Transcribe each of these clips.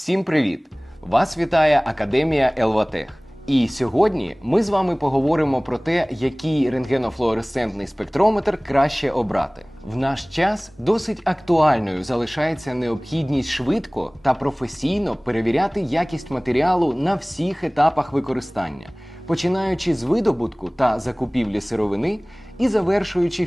Всім привіт! Вас вітає Академія Елватех. І сьогодні ми з вами поговоримо про те, який рентгенофлуоресцентний спектрометр краще обрати. В наш час досить актуальною залишається необхідність швидко та професійно перевіряти якість матеріалу на всіх етапах використання, починаючи з видобутку та закупівлі сировини і завершуючи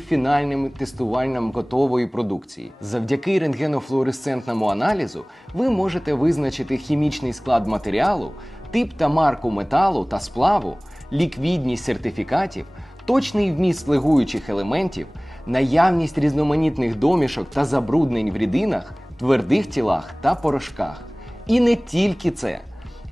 фінальним тестуванням готової продукції. Завдяки рентгенофлуоресцентному аналізу ви можете визначити хімічний склад матеріалу, тип та марку металу та сплаву, ліквідність сертифікатів, точний вміст легуючих елементів, наявність різноманітних домішок та забруднень в рідинах, твердих тілах та порошках. І не тільки це.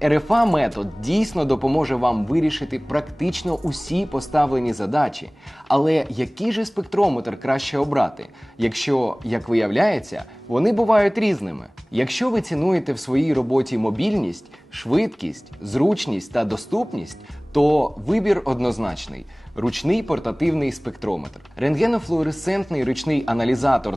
РФА метод дійсно допоможе вам вирішити практично усі поставлені задачі. Але який же спектрометр краще обрати, якщо, як виявляється, вони бувають різними? Якщо ви цінуєте в своїй роботі мобільність, швидкість, зручність та доступність, то вибір однозначний. Ручний портативний спектрометр. Рентгенофлуоресцентний ручний аналізатор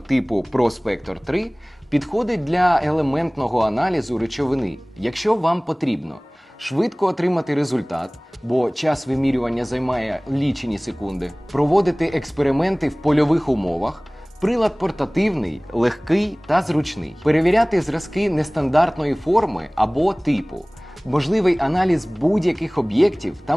типу ProSpector 3 підходить для елементного аналізу речовини, якщо вам потрібно швидко отримати результат, бо час вимірювання займає лічені секунди, проводити експерименти в польових умовах. Прилад портативний, легкий та зручний. Перевіряти зразки нестандартної форми або типу, можливий аналіз будь-яких об'єктів та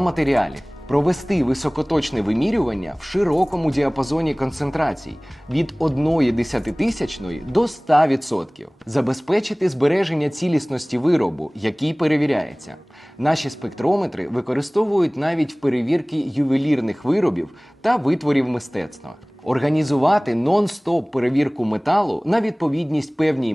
матеріалів. Провести високоточне вимірювання в широкому діапазоні концентрацій від 1 десятитисячної до 100%. Забезпечити збереження цілісності виробу, який перевіряється. Наші спектрометри використовують навіть в перевірки ювелірних виробів та витворів мистецтва. Організувати нон-стоп перевірку металу на відповідність певній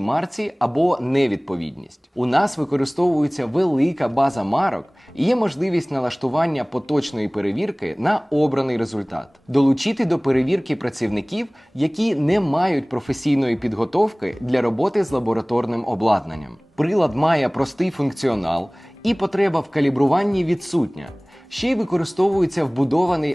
марці або невідповідність. У нас використовується велика база марок і є можливість налаштування поточної перевірки на обраний результат, долучити до перевірки працівників, які не мають професійної підготовки для роботи з лабораторним обладнанням. Прилад має простий функціонал і потреба в калібруванні відсутня. Ще й використовується вбудований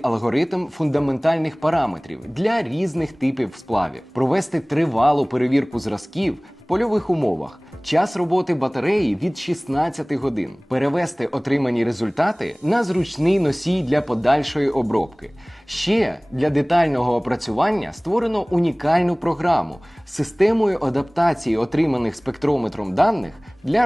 алгоритм фундаментальних параметрів для різних типів сплавів, провести тривалу перевірку зразків в польових умовах, час роботи батареї від 16 годин, перевести отримані результати на зручний носій для подальшої обробки. Ще для детального опрацювання створено унікальну програму з системою адаптації отриманих спектрометром даних для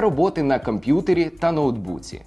роботи на комп'ютері та ноутбуці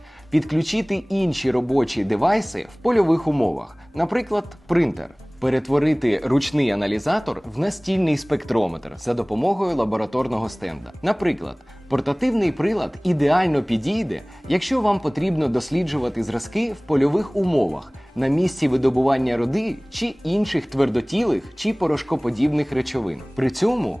підключити інші робочі девайси в польових умовах, наприклад, принтер. Перетворити ручний аналізатор в настільний спектрометр за допомогою лабораторного стенда. Наприклад, портативний прилад ідеально підійде, якщо вам потрібно досліджувати зразки в польових умовах на місці видобування роди чи інших твердотілих чи порошкоподібних речовин. При цьому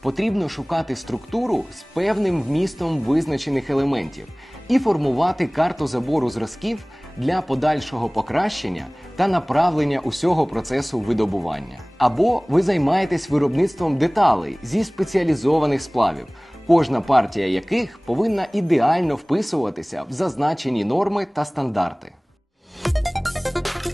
потрібно шукати структуру з певним вмістом визначених елементів і формувати карту забору зразків для подальшого покращення та направлення усього процесу видобування. Або ви займаєтесь виробництвом деталей зі спеціалізованих сплавів, кожна партія яких повинна ідеально вписуватися в зазначені норми та стандарти.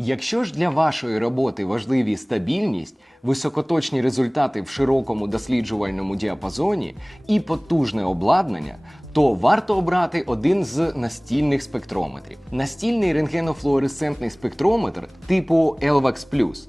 Якщо ж для вашої роботи важливі стабільність, високоточні результати в широкому досліджувальному діапазоні і потужне обладнання, то варто обрати один з настільних спектрометрів. Настільний рентгенофлуоресцентний спектрометр типу LVAX Plus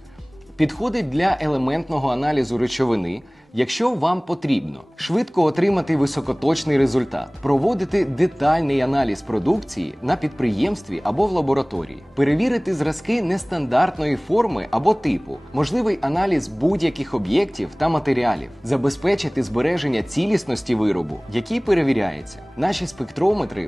підходить для елементного аналізу речовини. Якщо вам потрібно швидко отримати високоточний результат, проводити детальний аналіз продукції на підприємстві або в лабораторії, перевірити зразки нестандартної форми або типу, можливий аналіз будь-яких об'єктів та матеріалів, забезпечити збереження цілісності виробу, який перевіряється. Наші спектрометри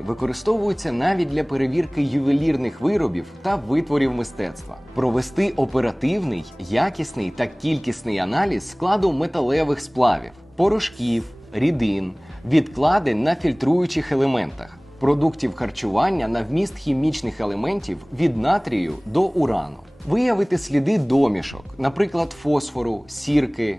використовуються навіть для перевірки ювелірних виробів та витворів мистецтва, провести оперативний, якісний та кількісний аналіз складу металевих сплавів, порошків, рідин, відкладень на фільтруючих елементах, продуктів харчування на вміст хімічних елементів від натрію до урану. Виявити сліди домішок, наприклад, фосфору, сірки,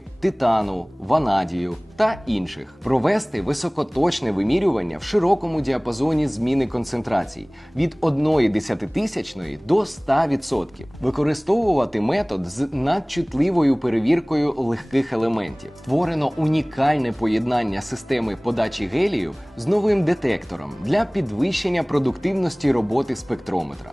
титану, ванадію та інших, провести високоточне вимірювання в широкому діапазоні зміни концентрацій від 1 десятитисячної до 100%, використовувати метод з надчутливою перевіркою легких елементів. Створено унікальне поєднання системи подачі гелію з новим детектором для підвищення продуктивності роботи спектрометра,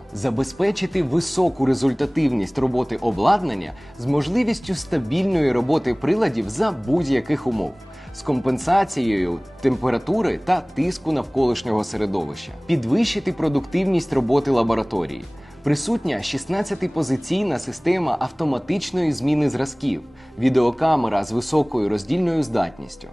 забезпечити високу результативність роботи обладнання з можливістю стабільної роботи приладів за будь-яких умов. З компенсацією температури та тиску навколишнього середовища, підвищити продуктивність роботи лабораторії, присутня 16-позиційна система автоматичної зміни зразків, відеокамера з високою роздільною здатністю,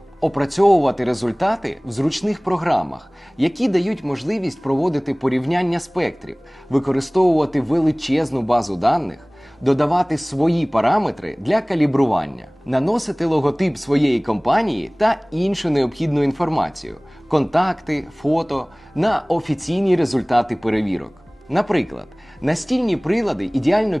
опрацьовувати результати в зручних програмах, які дають можливість проводити порівняння спектрів, використовувати величезну базу даних. Додавати свої параметри для калібрування, наносити логотип своєї компанії та іншу необхідну інформацію, контакти, фото на офіційні результати перевірок. Наприклад, настільні прилади ідеально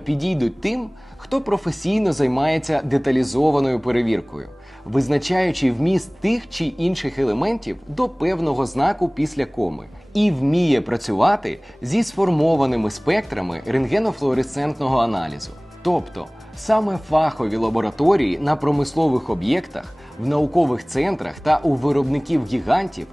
підійдуть тим, хто професійно займається деталізованою перевіркою, визначаючи вміст тих чи інших елементів до певного знаку після коми, і вміє працювати зі сформованими спектрами рентгенофлуоресцентного аналізу. Тобто саме фахові лабораторії на промислових об'єктах, в наукових центрах та у виробників гігантів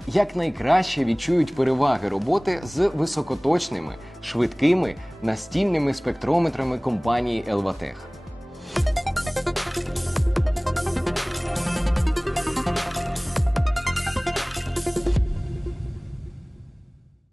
якнайкраще відчують переваги роботи з високоточними, швидкими настільними спектрометрами компанії Елватех.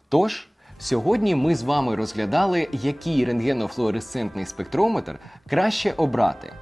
Тож, сьогодні ми з вами розглядали, який рентгенофлуоресцентний спектрометр краще обрати.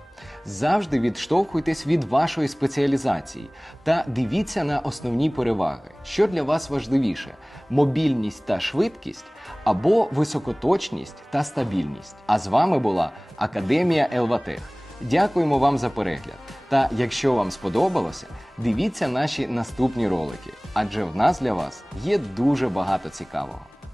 Завжди відштовхуйтесь від вашої спеціалізації та дивіться на основні переваги, що для вас важливіше: мобільність та швидкість або високоточність та стабільність. А з вами була Академія Елватех. Дякуємо вам за перегляд. Та якщо вам сподобалося, дивіться наші наступні ролики, адже в нас для вас є дуже багато цікавого.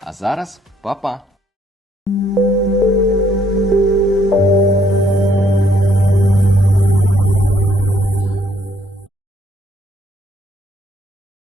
А зараз па-па!